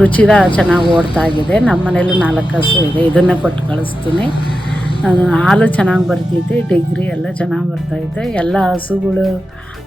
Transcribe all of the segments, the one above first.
ರುಚಿರ ಚೆನ್ನಾಗಿ ಓಡ್ತಾ ಇದೆ ನಮ್ಮ ಮನೇಲೂ ನಾಲ್ಕು ಹಸು ಇದೆ. ಇದನ್ನೇ ಕೊಟ್ಟು ಕಳಿಸ್ತೀನಿ. ಹಾಲು ಚೆನ್ನಾಗಿ ಬರ್ತೈತೆ ಡಿಗ್ರಿ ಎಲ್ಲ ಚೆನ್ನಾಗಿ ಬರ್ತೈತೆ ಎಲ್ಲ ಹಸುಗಳು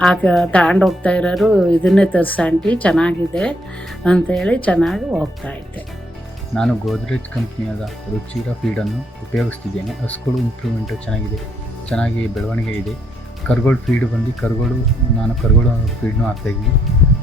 ಹಾಕ ತಗೊಂಡು ಹೋಗ್ತಾ ಇರೋರು ಇದನ್ನೇ ತರ್ಸಿ ಆಂಟಿ, ಚೆನ್ನಾಗಿದೆ ಅಂತೇಳಿ ಚೆನ್ನಾಗಿ ಹೋಗ್ತಾ ನಾನು ಗೋದ್ರೇಜ್ ಕಂಪ್ನಿಯಾದ ರುಚಿರ ಫೀಡನ್ನು ಉಪಯೋಗಿಸ್ತಿದ್ದೇನೆ. ಹಸುಗಳು ಇಂಪ್ರೂವ್ಮೆಂಟು ಚೆನ್ನಾಗಿದೆ. ಚೆನ್ನಾಗಿ ಬೆಳವಣಿಗೆ ಇದೆ. ಕರುಗಳು ಫೀಡ್ ಬಂದು ಕರುಗಳು, ನಾನು ಕರುಗಳು ಫೀಡ್ನು ಹಾಕ್ತಾಯಿದ್ದೀನಿ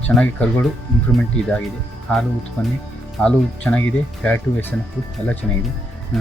ಚೆನ್ನಾಗಿ ಕರುಗಳು ಇಂಪ್ರೂವ್ಮೆಂಟ್ ಇದಾಗಿದೆ. ಹಾಲು ಉತ್ಪನ್ನ, ಹಾಲು ಚೆನ್ನಾಗಿದೆ ಫ್ಯಾಟು ಎಸ್ ಎನ್ ಎಲ್ಲ ಚೆನ್ನಾಗಿದೆ.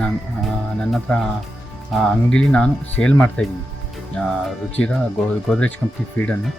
ನಾನು ನನ್ನ ಹತ್ರ ಅಂಗಡಿಲಿ ನಾನು ಸೇಲ್ ಮಾಡ್ತಾಯಿದ್ದೀನಿ ರುಚಿರ ಗೋ, ಗೋದ್ರೇಜ್ ಕಂಪ್ನಿ ಫೀಡನ್ನು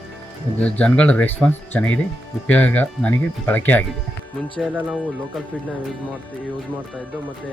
ಜನಗಳ ರೆಸ್ಪಾನ್ಸ್ ಚೆನ್ನಾಗಿದೆ, ಉಪಯೋಗ ನನಗೆ ಬಳಕೆ ಆಗಿದೆ. ಮುಂಚೆ ಎಲ್ಲ ನಾವು ಲೋಕಲ್ ಫೀಡ್ನ ಯೂಸ್ ಮಾಡ್ತಾ ಯೂಸ್ ಮಾಡ್ತಾ ಇದ್ದು, ಮತ್ತು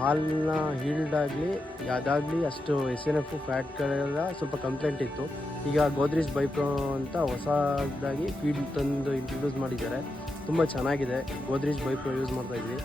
ಹಾಲನ್ನ ಹೀಲ್ಡ್ ಆಗಲಿ ಯಾವುದಾಗಲಿ ಅಷ್ಟು ಎಸ್ ಎನ್ ಎಫ್ ಫ್ಯಾಟ್ಗಳೆಲ್ಲ ಸ್ವಲ್ಪ ಕಂಪ್ಲೇಂಟ್ ಇತ್ತು. ಈಗ ಗೋದ್ರೇಜ್ ಬೈಪ್ರೋ ಅಂತ ಹೊಸದಾಗಿ ಫೀಡ್ ತಂದು ಇಂಟ್ರೊಡ್ಯೂಸ್ ಮಾಡಿದ್ದಾರೆ. ತುಂಬ ಚೆನ್ನಾಗಿದೆ ಗೋದ್ರೇಜ್ ಬೈಪ್ರೋ ಯೂಸ್ ಮಾಡ್ತಾ ಇದ್ವಿ.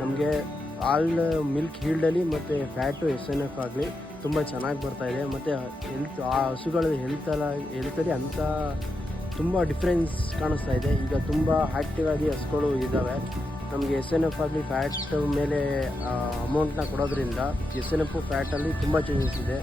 ನಮಗೆ ಹಾಲ್ ಮಿಲ್ಕ್ ಹೀಲ್ಡಲ್ಲಿ ಮತ್ತು ಫ್ಯಾಟು ಎಸ್ ಎನ್ ಎಫ್ ಆಗಲಿ ತುಂಬ ಚೆನ್ನಾಗಿ ಬರ್ತಾ ಇದೆ. ಮತ್ತು ಹೆಲ್ತ್ ಆ ಹಸುಗಳು ಹೆಲ್ತಲ್ಲ ಹೆಲ್ತಲ್ಲಿ ಅಂಥ ತುಂಬ ಡಿಫ್ರೆನ್ಸ್ ಕಾಣಿಸ್ತಾ ಇದೆ. ಈಗ ತುಂಬ ಆ್ಯಕ್ಟಿವ್ ಆಗಿ ಹಸುಗಳು ಇದ್ದಾವೆ ನಮಗೆ ಎಸ್ ಎನ್ ಎಫ್ ಆಗಲಿ ಫ್ಯಾಟ್ ಮೇಲೆ ಅಮೌಂಟ್ನ ಕೊಡೋದ್ರಿಂದ ಎಸ್ ಎನ್ ಎಫ್ ಫ್ಯಾಟಲ್ಲಿ ತುಂಬ ಚೇಂಜಸ್ ಇದೆ.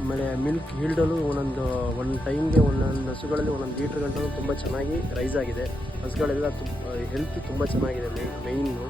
ಆಮೇಲೆ ಮಿಲ್ಕ್ ಹೀಲ್ಡಲ್ಲೂ ಒಂದೊಂದು ಒಂದು ಟೈಮ್ಗೆ ಒಂದೊಂದು ಹಸುಗಳಲ್ಲಿ ಒಂದೊಂದು ಲೀಟ್ರ್ ಗಂಟಲು ತುಂಬ ಚೆನ್ನಾಗಿ ರೈಸ್ ಆಗಿದೆ. ಹಸುಗಳೆಲ್ಲ ತುಂಬ ಹೆಲ್ತ್ ತುಂಬ ಚೆನ್ನಾಗಿದೆ ಮೈ ಮೈನು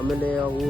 ಆಮೇಲೆ ಅವು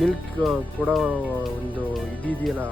ಮಿಲ್ಕ್ ಕೊಡೋ ಒಂದು ಇದಿದೆಯಲ್ಲ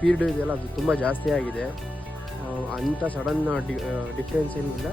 ಪೀರಿಯಡ್ ಇದೆಯಲ್ಲ, ಅದು ತುಂಬ ಜಾಸ್ತಿ ಆಗಿದೆ. ಅಂಥ ಸಡನ್ ಡಿಫ್ರೆನ್ಸ್ ಏನಿಲ್ಲ.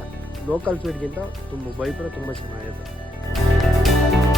ಲೋಕಲ್ ಫೀಡ್ಗಿಂತ ತುಂಬ ಬೈಪರ್ ತುಂಬ ಚೆನ್ನಾಗಿದೆ